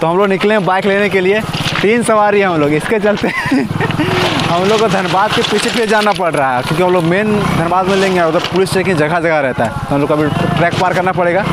तो हम लोग निकले हैं बाइक लेने के लिए। तीन सवारी हैं हम लोग, इसके चलते हम लोग को धनबाद के पीछे पीछे जाना पड़ रहा है, क्योंकि हम लोग मेन धनबाद में लेंगे उधर पुलिस चेकिंग जगह जगह रहता है। तो हम लोग को अभी ट्रैक पार करना पड़ेगा।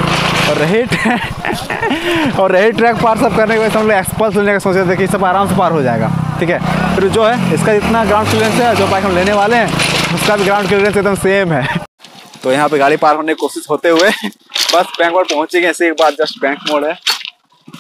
और रही और रही ट्रैक पार सब करने के बाद हम लोग एक्सपल्स लेने का सोचे थे कि सब आराम से पार हो जाएगा। ठीक है? फिर जो है, इसका जितना ग्राउंड क्लियरेंस है, जो बाइक हम लेने वाले हैं, उसका भी ग्राउंड क्लियरेंस एकदम सेम है। तो यहाँ पे गाड़ी पार होने की कोशिश होते हुए बस बैंक मोड़ पहुँचे गए ऐसे एक बार जस्ट बैंक मोड़ है।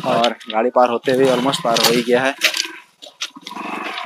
और गाड़ी पार होते हुए ऑलमोस्ट पार हो ही गया है।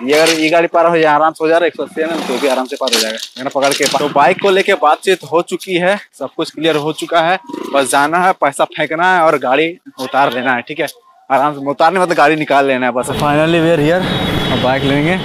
ये अगर ये गाड़ी पार हो जाए आराम से हो जा रहा है एक सौ अस्सी में तो भी आराम से पार हो जाएगा। मैंने पकड़ के तो बाइक को लेके बातचीत हो चुकी है सब कुछ क्लियर हो चुका है। बस जाना है पैसा फेंकना है और गाड़ी उतार लेना है ठीक है? आराम से उतारने मतलब गाड़ी निकाल लेना है बस। फाइनली वेयर हियर अब बाइक लेंगे।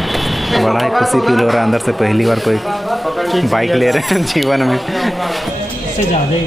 बड़ा ही खुशी फील हो रहा है अंदर से पहली बार कोई बाइक ले रहे हैं जीवन में। इससे ज़्यादा ही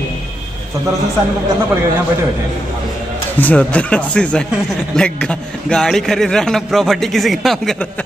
सत्तर अस्सी साल करना पड़ेगा यहाँ बैठे बैठे लाइक गाड़ी खरीद रहा है ना प्रॉपर्टी किसी के नाम कर रहा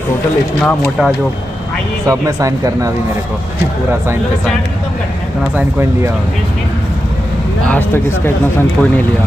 टोटल इतना मोटा जो सब में साइन करना है अभी मेरे को पूरा साइन पे साइन इतना साइन कोई नहीं लिया होगा आज तक इसका इतना साइन कोई नहीं लिया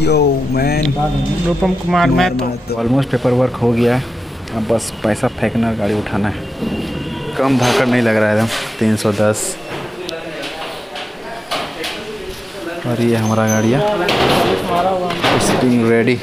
यो मैन रूपम कुमार मैं तो ऑलमोस्ट पेपर वर्क हो गया है अब बस पैसा फेंकना गाड़ी उठाना है कम भाकर नहीं लग रहा है तीन सौ दस। और ये हमारा गाड़िया। सिटिंग रेडी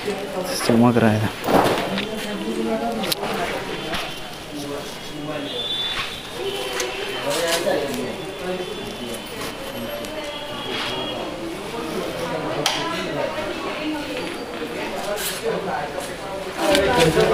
चमक रहा है।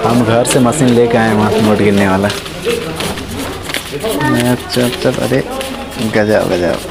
हम घर से मशीन लेके आए वहाँ नोट गिनने वाला। चल चल अरे गजब गजब।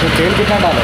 तो तेल कितना डालो?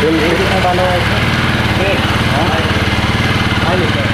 तेल तेल कितना डालो? ढाई लीटर।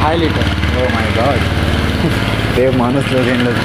ढाई लीटर। ओ माय गॉड देव मानुस लोग हैं इन लोग।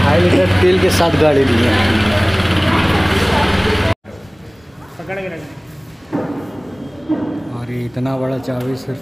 ढाई लीटर तेल के साथ गाड़ी ली है। पकड़ के रखना और ये इतना बड़ा चाबी सिर्फ़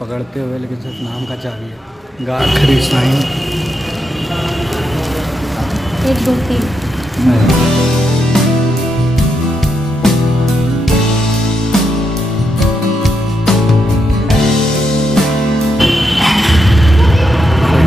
पकड़ते हुए लेकिन सिर्फ़ नाम का चाबी है। गाड़ खरीद साइन एक दो तीन।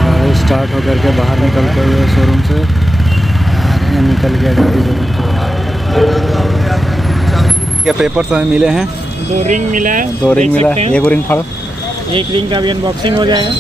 गाड़ी स्टार्ट होकर के बाहर निकलते हुए शोरूम से निकल गया गाड़ी शोरूम पेपर्स हमें मिले हैं? दो रिंग मिला है दो रिंग मिला है एक रिंग फाड़ो। एक रिंग का भी अनबॉक्सिंग हो जाएगा।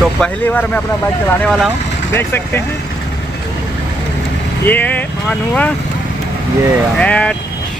तो पहली बार मैं अपना बाइक चलाने वाला हूँ। देख सकते हैं। ये ऑन हुआ ये एट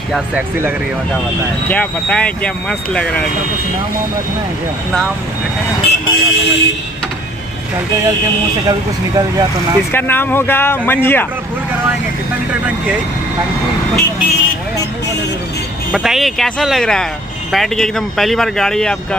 क्या सेक्सी लग रही है मैं क्या बताएँ? क्या बताएँ क्या मस्त लग रहा है कुछ नाम वाम रखना है क्या? नाम चलते चलते मुँह से कभी कुछ निकल गया तो नाम इसका नाम होगा मंझिया। फुल करवाएँगे कितना लीटर टंकी है बताइए कैसा लग रहा है? बैठ के एकदम पहली बार गाड़ी है आपका।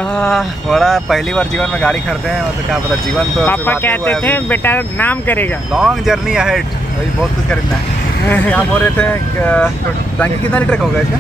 बड़ा पहली बार जीवन में गाड़ी खरीदे हैं तो क्या पता जीवन तो पापा कहते थे बेटा नाम करेगा। लॉन्ग जर्नी अहेड अभी बहुत कुछ खरीदना है। क्या बोल रहे थे कि- टंकी कितना लीटर का होगा इसका?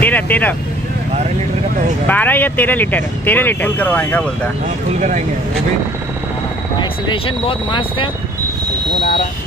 तेरह तेरह बारह लीटर का तो होगा। बारह या तेरह लीटर? तेरह लीटर। फुल करवाएँगे बोलता है। हाँ फुल कराएँगे। वो भी एक्सलेशन बहुत मस्त है। सुकून आ रहा। है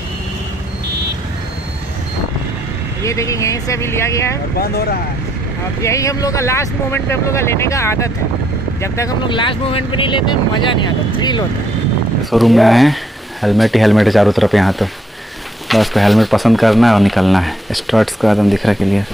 ये देखिए यहीं से अभी लिया गया है। बंद हो रहा है। अब यही हम लोग का लास्ट मोमेंट पे हम लोग का लेने का आदत है। जब तक हम लोग लास्ट मोमेंट पे नहीं लेते मज़ा नहीं आता थ्रिल होता है। शोरूम में आए हैं हेलमेट ही हेलमेट है चारों तरफ़ यहाँ तो। बस को हेलमेट पसंद करना है और निकलना है। स्टर्ट्स का एकदम दिख रहा है क्लियर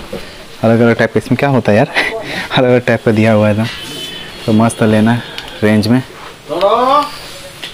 अलग अलग टाइप का इसमें क्या होता है यार? अलग अलग टाइप का दिया हुआ है एकदम तो मस्त लेना है रेंज में।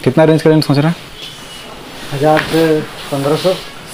कितना रेंज का रेंज सोच रहा है? हज़ार से पंद्रह सौ।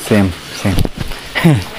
सेम सेम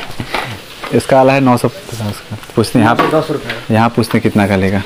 इसका आला है नौ सौ पचास का। पूछते यहाँ पे दस रुपये यहाँ पूछते कितना का लेगा।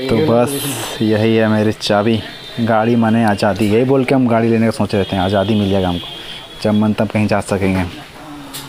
तो बस यही है मेरी चाबी। गाड़ी माने आज़ादी यही बोल के हम गाड़ी लेने का सोच रहते हैं। आज़ादी मिल जाएगा हमको। जब मन तब कहीं जा सकेंगे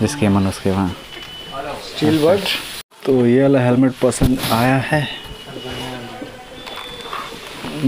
जिसके मन उसके वहाँ। तो ये वाला हेलमेट पसंद आया है।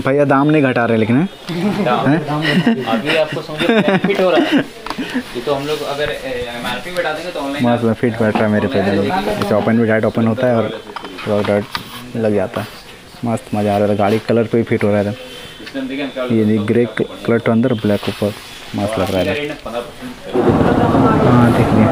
भैया दाम नहीं घटा रहे लेकिन हैं? अभी आपको समझो फिट हो रहा है। ये तो हम लोग अगर एमआरपी बढ़ा देंगे तो ऑनलाइन मस्त में फिट बैठ रहा है मेरे पे जैसे ओपन भी डायरेक्ट ओपन होता है और डायरेक्ट लग जाता है। मस्त मज़ा आ रहा था गाड़ी कलर पे भी फिट हो रहा था ये नहीं ग्रे कलर तो अंदर ब्लैक ऊपर। मस्त लग रहा है। हाँ देखिए।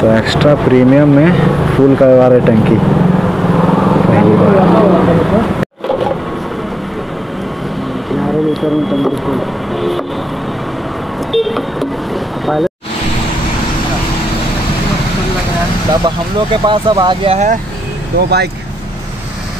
तो एक्स्ट्रा प्रीमियम में फुल करवा रहे टंकी पहली बार तब हम लोग के पास अब आ गया है दो बाइक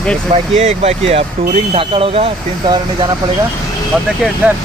एक बाइक ये एक बाइक ये। अब टूरिंग धाकड़ होगा तीन सवार में जाना पड़ेगा। और देखिए इधर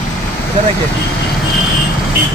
इधर देखिए।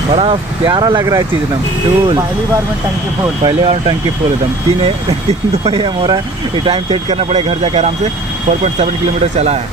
बड़ा प्यारा लग रहा है चीज़ एकदम। फूल पहली बार में टंकी फूल पहले बार टंकी फुल एकदम। तीन तीन दो एम हो रहा है। ये टाइम सेट करना पड़ेगा घर जाकर आराम से। फोर पॉइंट सेवन किलोमीटर चला है।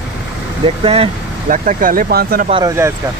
देखते हैं। लगता है कल ही पाँच सौ ना पार हो जाए इसका।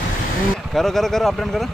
करो करो करो अपडाउन करो।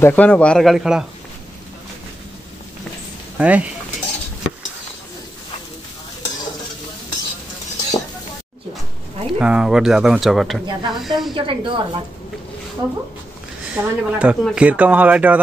देखो ना बाहर गाड़ी खड़ा। है? हाँ और ज़्यादा ऊँचा कट ज़्यादा होते हैं तो डर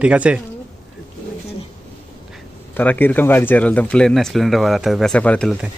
लगता তারা কিরকম গাড়ি চাই বলতাম প্লেন না স্প্লেন্ডার বাড়াতে হবে ব্যবসা পাড়াতে লতে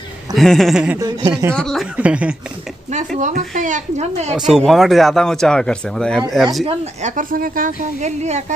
सुबह में ज़्यादा ऊँचा है कर से मतलब एब एब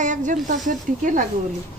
एक जन तो फिर ठीक है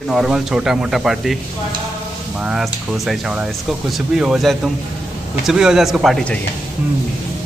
नॉर्मल छोटा मोटा पार्टी मस्त खुश है छोड़ा इसको कुछ भी हो जाए तुम कुछ भी हो जाए इसको पार्टी चाहिए। हम्म।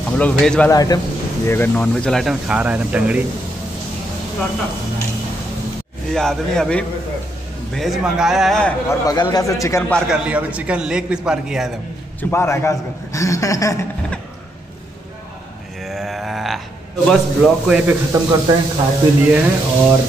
हम लोग वेज वाला आइटम ये अगर नॉन वेज वाला आइटम खा रहा है टंगड़ी। ये आदमी अभी वेज मंगाया है और बगल का से चिकन पार कर लिया। अभी चिकन लेग पीस पार किया है एकदम। छुपा रहा है का उसको तो बस ब्लॉग को यहीं पे ख़त्म करते हैं खा पी लिए हैं और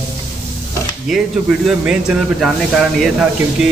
ये जो वीडियो है मेन चैनल पे जानने का कारण ये था क्योंकि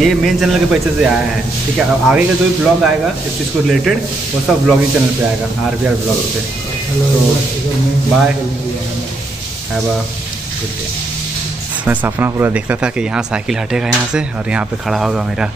ये मेन चैनल के पैसे से आया है। ठीक है अब आगे का जो भी ब्लॉग आएगा इस चीज़ को रिलेटेड वो सब ब्लॉगिंग चैनल पे आएगा आर बी आर ब्लॉग पे तो bye have a good day मैं सपना पूरा देखता था कि यहाँ साइकिल हटेगा यहाँ से और यहाँ पे खड़ा होगा मेरा।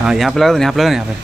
हाँ यहाँ पे लगा यहाँ पे लगा यहाँ पे।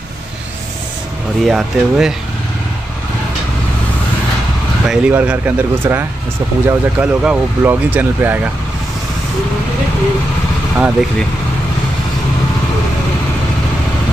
और ये आते हुए पहली बार घर के अंदर घुस रहा है। इसका पूजा वूजा कल होगा, वो ब्लॉगिंग चैनल पे आएगा। हाँ देख ली।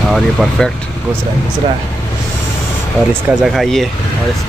और ये परफेक्ट घुस रहा है, घुस रहा है। और इसका जगह ये, और इस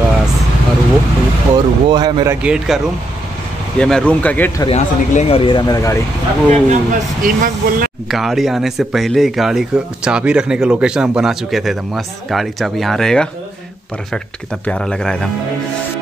बस। और वो और वो है मेरा गेट का रूम ये मेरा रूम का गेट और यहाँ से निकलेंगे और ये रहा मेरा गाड़ी। गाड़ी आने से पहले ही गाड़ी को चाबी रखने का लोकेशन हम बना चुके थे एकदम मस्त। गाड़ी चाबी यहाँ रहेगा। परफेक्ट कितना प्यारा लग रहा है एकदम।